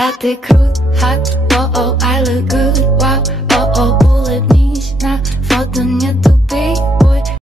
that the crew hot, oh oh, I look good, wow, oh oh, улыбнись на фото нету.